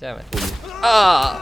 Idziemy. A!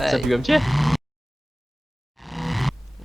Ej, Zabiłem cię?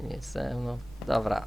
nie ze mną. Dobra.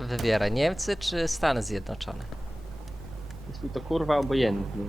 Wybieraj Niemcy czy Stany Zjednoczone? Jest mi to kurwa obojętnie.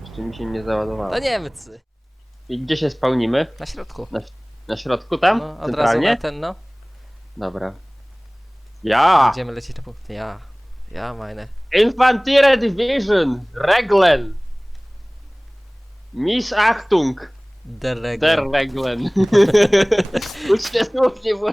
Jeszcze mi się nie załadowało. To Niemcy! I gdzie się spełnimy? Na środku. Na środku tam? No, od razu Centralnie? na ten, no. Dobra. Ja! Będziemy lecieć na punkt. Ja. Ja, meine. Infanterie Division! Reglen! Miss Achtung! Der Regel. Der Reglen! Uczcie słów nie było.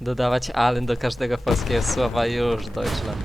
Dodawać Allen do każdego polskiego słowa już, Deutschland.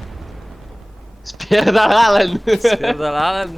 Spierdalalen! Spierdalałem.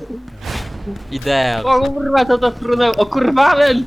Ideal. O kurwa, to to frunęło. O kurwalen!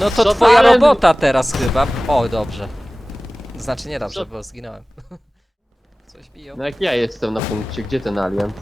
No to Co twoja Allen? robota teraz chyba. O, dobrze. Znaczy nie dobrze, Co? bo zginąłem. Coś biją. No jak ja jestem na punkcie, gdzie ten alien?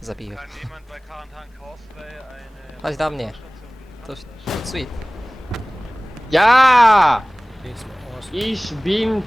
Zabiję. Kann jemand bei Karantan Causeway eine Chodź do mnie. To sweet. Ja! Ich bin...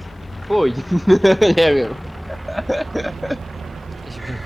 Fuj. nie wiem. Ich bin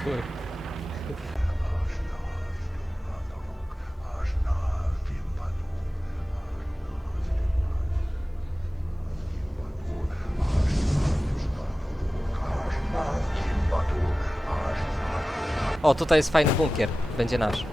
O, tutaj jest fajny bunkier. Będzie nasz.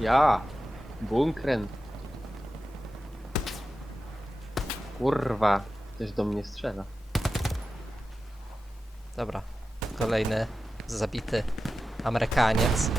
Ja. Bunkren. Kurwa. Ktoś do mnie strzela. Dobra. Kolejny zabity Amerykaniec.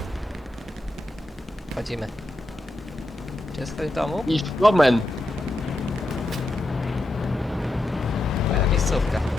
Wchodzimy. Gdzie jest ktoś w domu? Ich kommen. Moja miejscówka.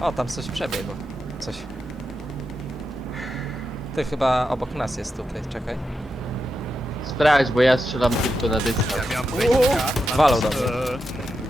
O, tam coś przebiegło. Coś. Ty chyba obok nas jest tutaj, czekaj. Sprawdź, bo ja strzelam tylko na dystans. Ja, 60 Grad. Walą do mnie. äh,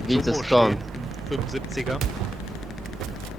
Widzę Turbo skąd. steht. 75er.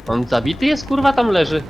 On zabity jest, kurwa, tam leży.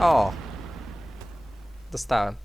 O! Dostałem.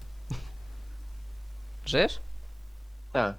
Żyjesz? Tak.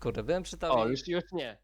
Kurde, byłem przy tobie. O, już, już nie.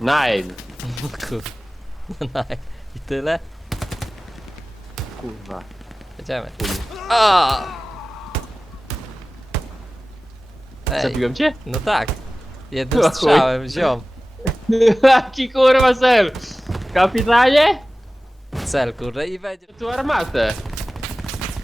Nein. Kurde. No I tyle? Kurwa. Jedziemy. A! Ej, Zabiłem cię? no tak. Jednym O chuj. strzałem, ziom. Jaki kurwa cel? Kapitanie? Cel, kurde, i będzie Tu armatę.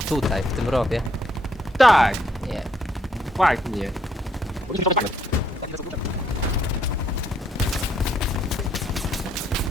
tutaj, w tym rowie. Tak. Nie. Fakt nie.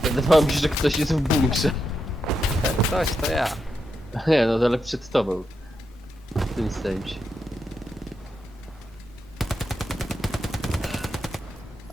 Wydawało mi się, że ktoś jest w bunkrze. Ktoś to ja. Nie, no ale przed tobą. W tym sensie.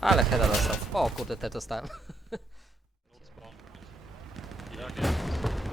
Ale heada dostał. O kurde, te dostałem.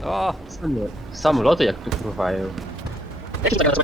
O! Samolo- Samoloty jak tu fruwają.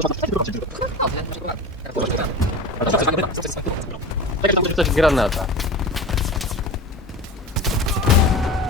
Coś granata.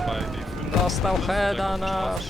Bei B5. Dostał heada nasz.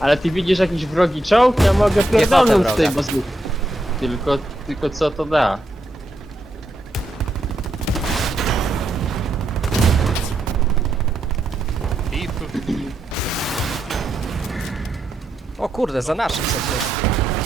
Ale ty widzisz jakiś wrogi czołg? Ja mogę pierdolnąć z tej bazuki. Tylko, tylko co to da? Kurde, za naszym sobie.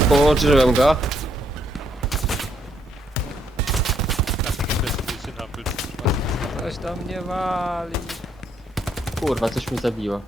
Położyłem go. Ktoś do mnie wali. Kurwa, coś mi zabiło.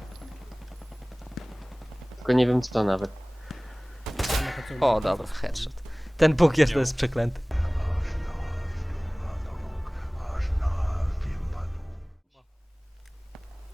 Tylko nie wiem co nawet. O, dobra, headshot. Ten bóg jest, to jest przeklęty.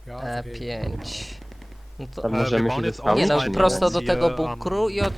E5. No to... Tam E, możemy się wyspać. Nie no, prosto do tego bunkru i od...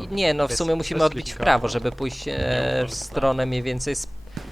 I- Nie no, w sumie musimy odbić w prawo, żeby pójść e, w stronę mniej więcej z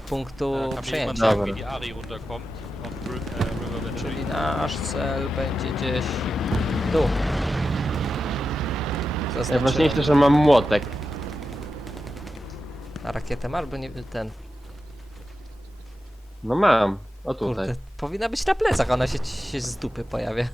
punktu jemand przejęcia. Dobra. River Czyli nasz cel będzie gdzieś tu. Zaznaczyłem. Najważniejsze, że mam młotek. A rakietę ma albo nie ten. No mam. O tutaj. Kurde, powinna być na plecach, ona się, się z dupy pojawia.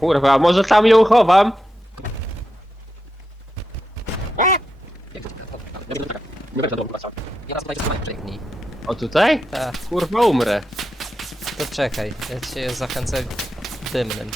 Kurwa, może tam ją chowam? O tutaj? Tak, Kurwa, umrę. to czekaj, ja cię zachęcę dymnym.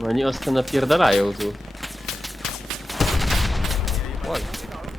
No nie ostro napierdalają tu. Oj,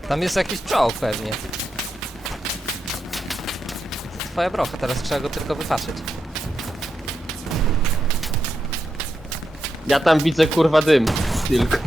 tam jest jakiś czołg pewnie. To Twoja brocha, teraz trzeba go tylko wypatrzeć. Ja tam widzę kurwa dym. Tylko.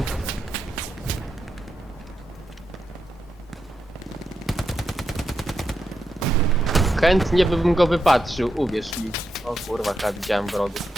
Chętnie bym go wypatrzył, uwierz mi. O kurwa, chyba widziałem wrogów.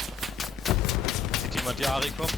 Sieht jemand die Ari kommen?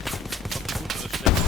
Kommt gut oder schlecht?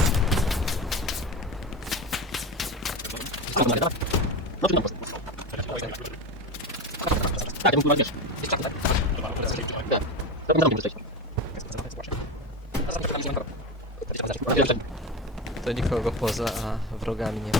To nikogo poza a, wrogami nie ma.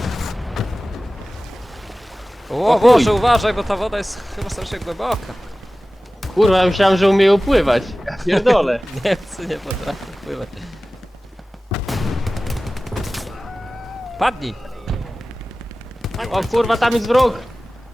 O, O chuj. Boże, uważaj, bo ta woda jest chyba strasznie głęboka. Kurwa, ja myślałem, że umieją pływać. Ja pierdolę. Niemcy nie potrafią pływać. Padnij! O kurwa, tam jest wróg.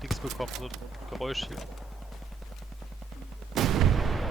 Nichts bekommen, so ein Geräusch hier.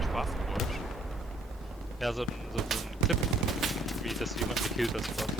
Sprachgeräusch. Ja, so ein, so, so ein Clip, wie das jemand gekillt hat quasi.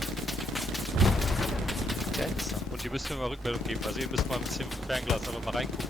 Und ihr müsst mir mal Rückmeldung geben. Also ihr müsst mal ein bisschen Fernglas einfach mal reingucken.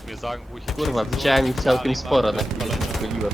Und mir sagen, wo ich jetzt Kurwa, widziałem ich całkiem sporo, na chwilę się er- myliłem.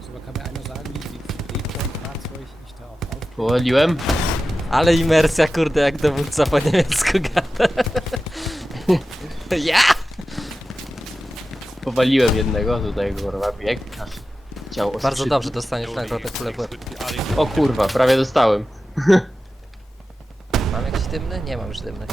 So, kann mir einer sagen, wie die Drehsteinfahrzeug ich da auch auf. Powoliłem. Ale imersja, kurde, jak dowódca po niemiecku gada. ja! Powaliłem jednego tutaj, kurwa, bieg. Aż chciał Bardzo dobrze dostaniesz die kulę w łeb. O kurwa, prawie dostałem. Mam jakiś dymny? Nie mam już dymnych.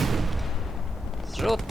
Zrzut!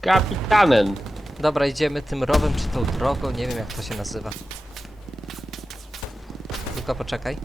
Kapitanen. Dobra, idziemy tym rowem czy tą drogą, nie wiem jak to się nazywa. Tylko poczekaj.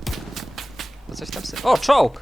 Bo coś tam sy... O, czołg!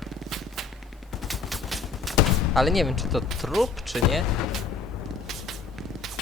Ale nie wiem czy to trup, czy nie.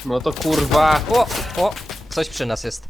No to kurwa. O, o! Coś przy nas jest.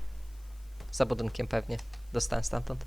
Za budynkiem pewnie. Dostałem stamtąd.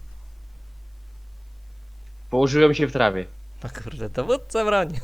Położyłem się w trawie. No kurde, dowódca broni.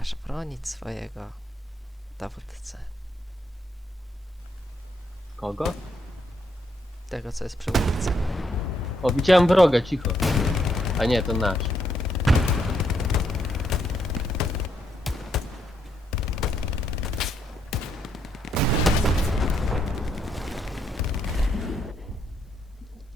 Aż bronić swojego dowódcę. Kogo? Tego co jest przy ulicy. O, widziałem wroga, cicho. A nie, to nasz.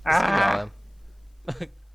Zginąłem.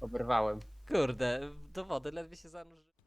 Oberwałem. Kurde, do wody ledwie się zanurzyłem.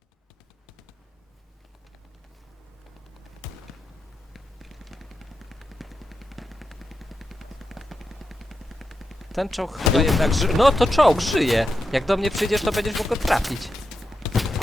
Ten czołg chyba jednak ży... No to czołg żyje! Jak do mnie przyjdziesz, to będziesz mógł go trafić.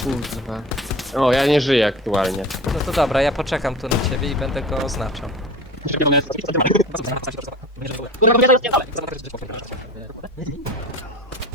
Kurwa. O, ja nie żyję aktualnie. No to dobra, ja poczekam tu na ciebie i będę go oznaczał.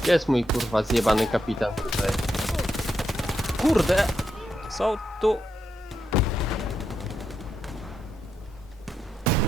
Jest mój kurwa zjebany kapitan tutaj. Kurde! Są tu...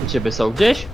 U ciebie są gdzieś?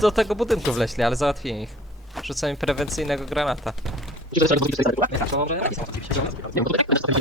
Do tego budynku wleśli, ale załatwiłem ich. Rzucałem prewencyjnego granata.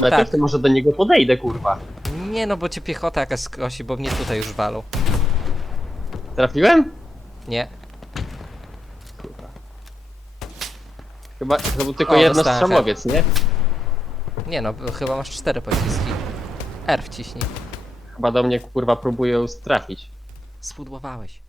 Najpierw to może do niego podejdę, kurwa. Nie no, bo cię piechota jakaś skosi, bo mnie tutaj już walą. Trafiłem? Nie. Kurwa. Chyba to był tylko O, jedno dostałem strzamowiec, nie? Nie no, bo chyba masz cztery pociski. R wciśnij. Chyba do mnie kurwa próbują trafić. Spudłowałeś.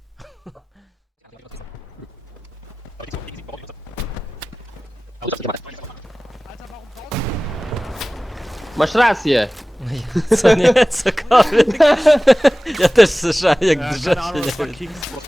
Masz rację! No ja, co nie, cokolwiek. Ja też słyszałem jak Ja, drze się, nie wiem. Kingspot.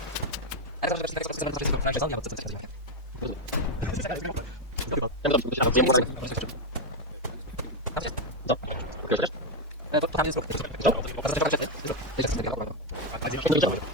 Co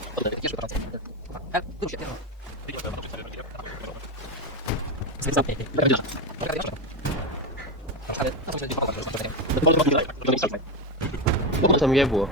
tam je było?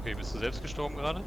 Okay, bist du selbst gestorben gerade?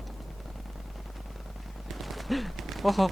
Oho.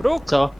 Róg! Co?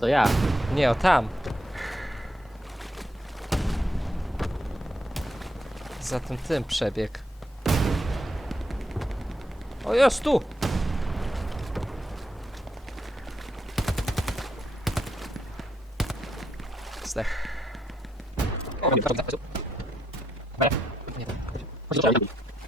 To ja. Nie, o tam. Za tym tym przebieg. O, jest tu!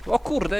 O kurde!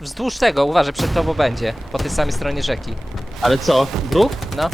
Wzdłuż tego, uważaj, przed tobą będzie. Po tej samej stronie rzeki. Ale co? Bruk? No.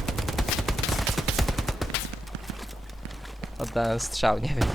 Oddałem strzał, nie wiem.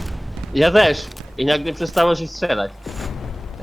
Ja też. I nagle przestało się strzelać.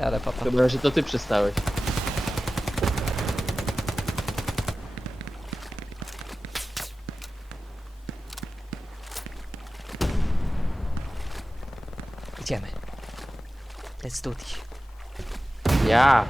Ale potem. Chyba, że to ty przestałeś. Idziemy. Let's do this. Ja.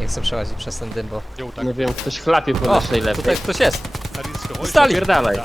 Nie chcę przechodzić przez ten dym, bo... Jo, danke. Nie wiem, ktoś chlapie po O, naszej lewej. tutaj ktoś jest. Geräusch. Dostali. Pierdalaj.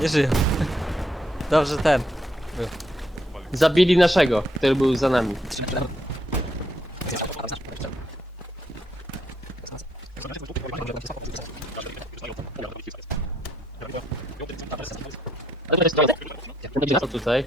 Nie żyją. Dobrze ten. Zabili naszego, który był za nami. Co tutaj?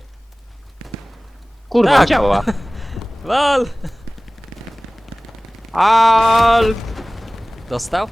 Kurwa, Tak. działa. Wal! Alf! Dostał?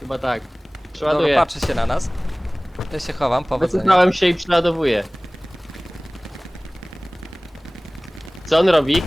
Chyba tak. Dobra, Przeładuję. patrzy się na nas. Ja się chowam, powodzenia. Wycofałem się i przeładowuję. Co on robi?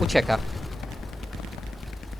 Ucieka.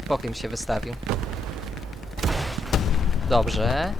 Bokiem się wystawił. Dobrze.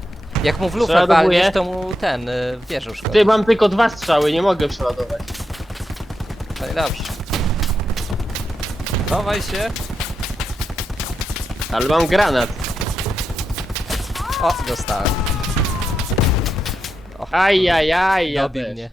Jak mu w lufę Przeładowuję. walniesz, to mu ten, y, szkodzi. Ty, mam tylko dwa strzały, nie mogę przeładować. No i dobrze. Chowaj się. Ale mam granat. O, dostałem. Ajajaj, ja Dobił też. mnie.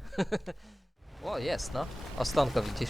o, jest no. Ostonko widzisz.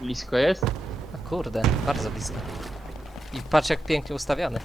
Blisko jest? A kurde, bardzo blisko. I patrz jak pięknie ustawiony.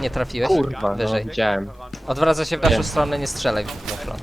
Nie trafiłeś? Kurwa, no, Wyżej. widziałem. Odwraca się w naszą Wiem. stronę, nie strzelaj w front.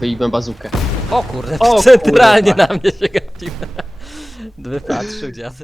Wyjmę bazukę. O kurde, O centralnie kurwa. na mnie się gapił. Wypatrzył dziad.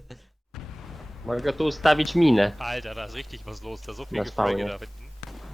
Mogę tu ustawić minę. Alter, da ist richtig was los. Da so viel Na Gefrage Spawnie. da hinten.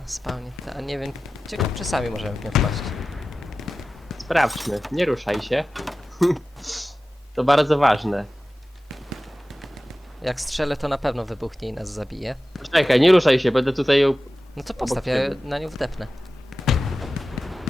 Spawnie, a nie wiem, ciekawe czy sami możemy w nią wpaść. Sprawdźmy, nie ruszaj się. to bardzo ważne. Jak strzelę to na pewno wybuchnie i nas zabije. Czekaj, nie ruszaj się, będę tutaj ją... No to postaw, ja ciebie. na nią wdepnę.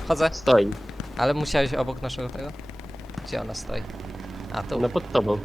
Chodzę, Stoi. ale musiałeś obok naszego tego? Gdzie ona stoi? A tu, No pod tobą.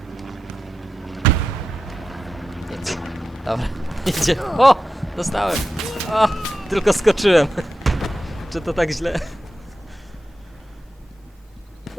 nic. Dobra, idzie. O! Dostałem! O! Tylko skoczyłem. Czy to tak źle?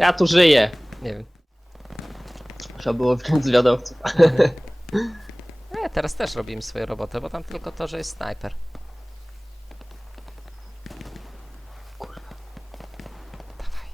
Ja tu żyję. Nie wiem. Trzeba było wziąć zwiadowców. Nie, teraz też robimy swoje roboty, bo tam tylko to, że jest snajper. Dawaj.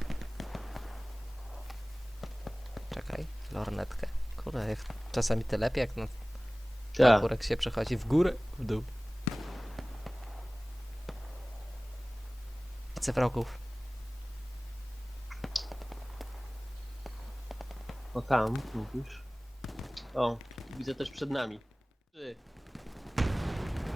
Czekaj, lornetkę. Kurde, jak czasami to lepiej, jak na Tak. górek się przechodzi w górę, w dół. Widzę wrogów. O tam, mówisz? O, widzę też przed nami. Trzy.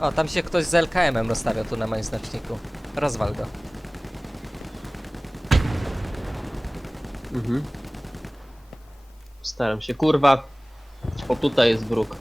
O, tam się ktoś z LKM-em rozstawiał tu na moim znaczniku. Rozwal go. Mhm. Staram się, kurwa. O, tutaj jest wróg.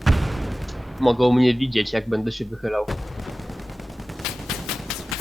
Mogą mnie widzieć, jak będę się wychylał.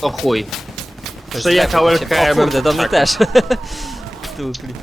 O chuj. Ktoś Przejechał zlepił się- O LKM-em. kurde, do mnie Tak. też. Tukli.